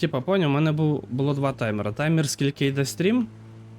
Типа, поняв, у мене був, було два таймера. Таймер, скільки йде стрім,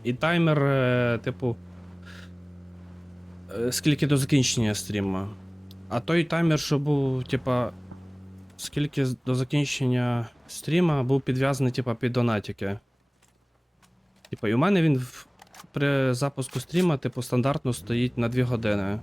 і таймер, е, типу. е, Скільки до закінчення стріму. А той таймер, що був, типа. Скільки до закінчення стріма був підв'язаний, типа, під донатики. Типа, і у мене він в- при запуску стріма, типу, стандартно стоїть на 2 години.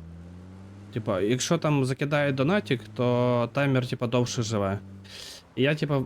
Типа, якщо там закидає донатик, то таймер, типа, довше живе. І я, типа,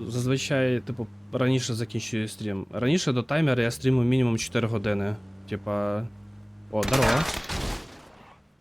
зазвичай, типу, раніше закінчую стрім. Раніше до таймера я стрімив мінімум 4 години. Типа. О, здорово.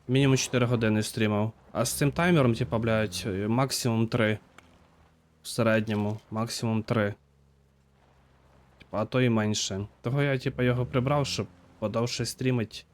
Мінімум 4 години стрімив. А з цим таймером, типа, блядь, максимум 3. В середньому, максимум 3. Типа, а то і менше. Того я, типа, його прибрав, щоб подовше стрімить.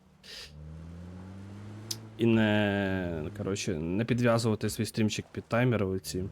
І не. Коротше, не підв'язувати свій стрімчик під таймери ці.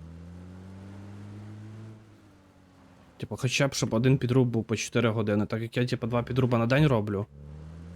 Типу, хоча б, щоб один підруб був по 4 години. Так як я, типу, два підруба на день роблю,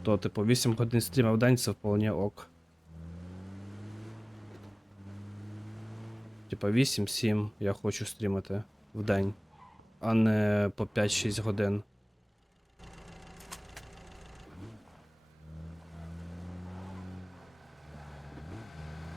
то, типу, 8 годин стріма в день це вполне ок. Типа 8-7 я хочу стрімити в день, а не по 5-6 годин.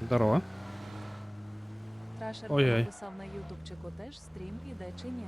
Здорово. Трашер Ой-ой. написав на ютубчику теж стрім іде чи ні.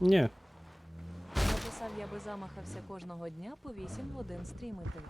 Ні. Написав, я би замахався кожного дня по 8 годин стрімити.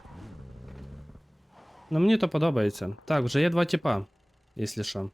Ну мені то подобається. Так, вже є два типа, якщо що.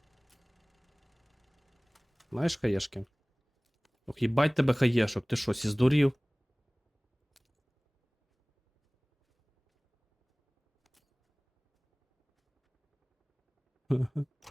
Маєш хаєшки? Ох, їбать тебе хаєшок, ти що, сіздурів?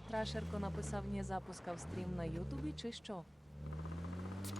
Трашерко написав, не запускав стрім на ютубі чи що.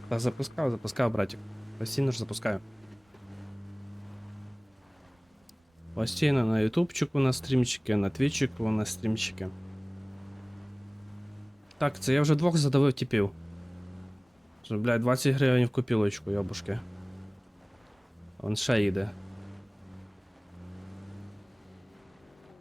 Та запускав, запускав, братик. Постійно ж запускаю. Постійно на ютубчику на стрімчики, на твічику на стрімчики. Так, це я вже двох задавив типів. Що, блядь, 20 гривень в копілочку, йобушки. Он ще їде.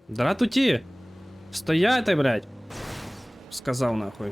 Дратуті! Стояйте, блядь! Сказав нахуй.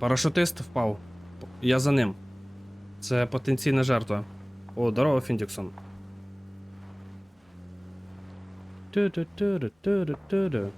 Парашутист впав. Я за ним. Це потенційна жертва. О, здорово, Фіндіксон. Ту-ту-ту-ру-ту-ру-ту-ру.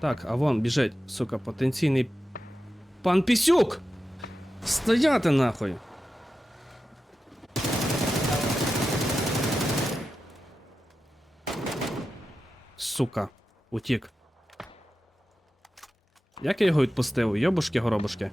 Так, а вон біжить, сука, потенційний. Пан Пісюк! Стояти нахуй! Сука, утік. Як я його відпустив? Йобушки горобушки.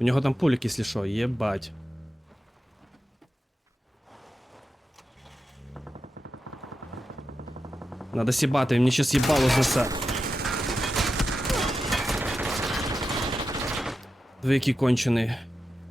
У нього там пулік, якщо що, єбать. Надо сібати, мені щас їбало знесе. Ви який кончений.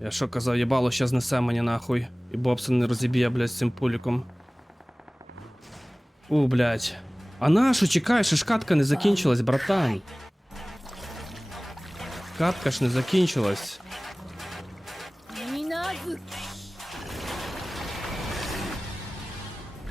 Я що казав, їбало щас знесе мені нахуй. І Бобсон не розіб'є, блядь, з цим пуліком. У, блядь. А нашу чекай, ще ж катка не закінчилась, братан. Катка ж не закінчилась.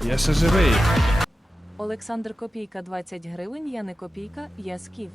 Я ще живий. Олександр Копійка 20 гривень, я не копійка, я скіф.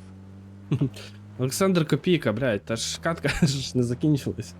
Олександр Копійка, блядь, та ж катка ж не закінчилась.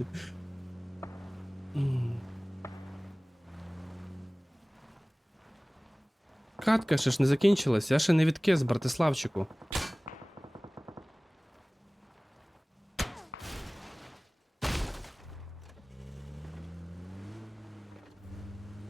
Катка ще ж не закінчилась, я ще не відкис, братиславчику.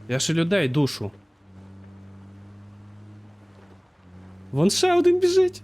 Я ще людей душу. Вон ще один біжить.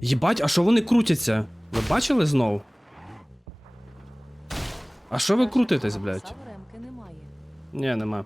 Єбать, а що вони крутяться? Ви бачили знов? А що ви крутитесь, блядь? Ні, нема.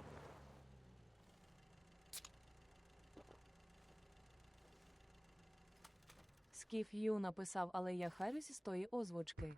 Скіф Ю написав, але я харюсь з тої озвучки.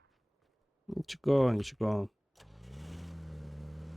Нічого, нічого.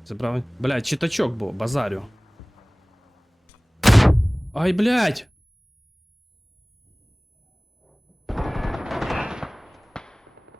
Забрав. Блядь, читачок був, базарю. Ай, блядь!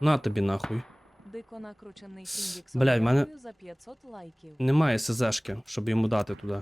На тобі нахуй. Дико накручений Фіндікс. Блядь, в мене- за 500 лайків. Немає СЗшки, щоб йому дати туди.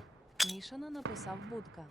Мішана написав будка.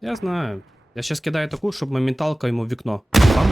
Я знаю. Я ще кидаю таку, щоб моменталка йому в вікно. Бам.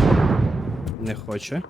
Не хоче.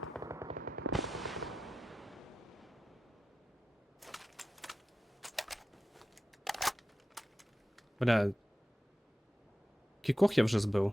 Бля. Кількох я вже збив.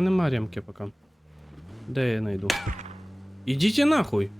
Та нема ремки поки. Де я найду? Ідіть нахуй.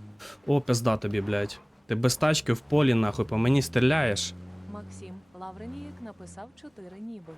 О, пизда тобі, блядь. Ти без тачки в полі нахуй, по мені стріляєш. Максим Лавренієк написав 4 ніби.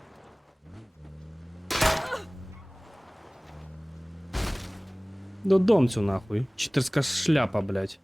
Додомцю нахуй. Читерська шляпа, блядь.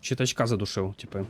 Читачка задушив, типи.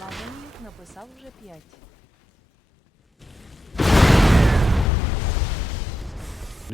Лавренієк написав вже 5.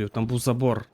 Блін, Там був забор.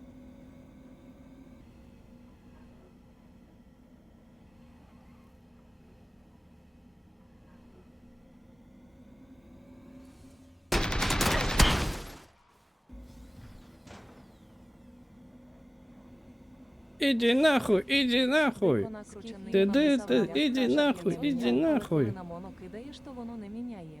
Іди нахуй, іди нахуй. Дико накручений Ти де написав, ти? «Як Іди краще нахуй, не іди міняє, нахуй». Коли на моно кидаєш, то воно не міняє.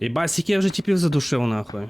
Єба, скільки я вже типів задушив нахуй.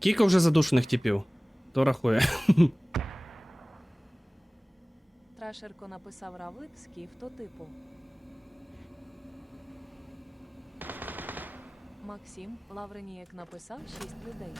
Кілька вже задушених типів. То рахує. Трашерко написав равлик скіф то типу. Максим Лавренієк написав 6 людей.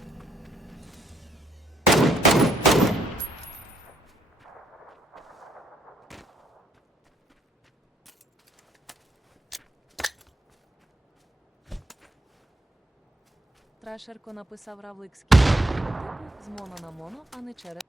Трашерко написав равлик то типу з моно на моно, а не через.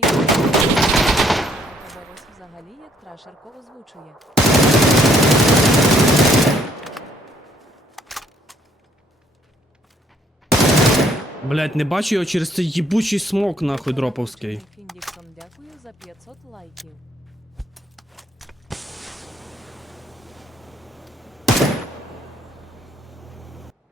Тебе взагалі як трашерко озвучує. Блять, не бачу його через цей їбучий смок нахуй дроповський. Фіндіксон, дякую за 500 лайків.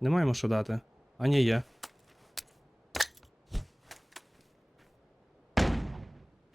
Не маємо що дати. А ні, є.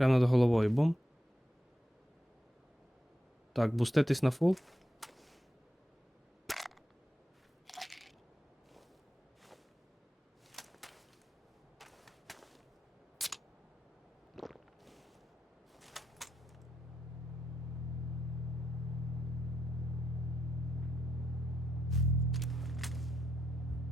Прямо над головою, бум. Так, буститись на фул.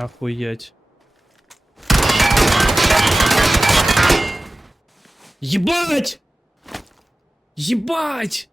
Охуеть. Ебать! Ебать!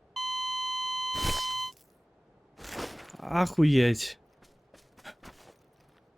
Охуеть.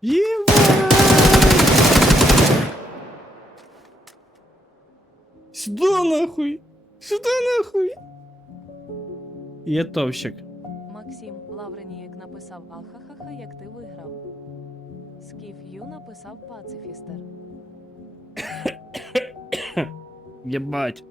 Ебать! Сюда нахуй! Сюда нахуй! Я топщик. Максим Лавренієк написав Ахахаха, як ти виграв. Скіф Ю написав Пацифістер. Єбать.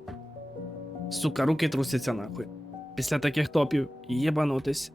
Сука, руки трусяться нахуй. Після таких топів єбанутись.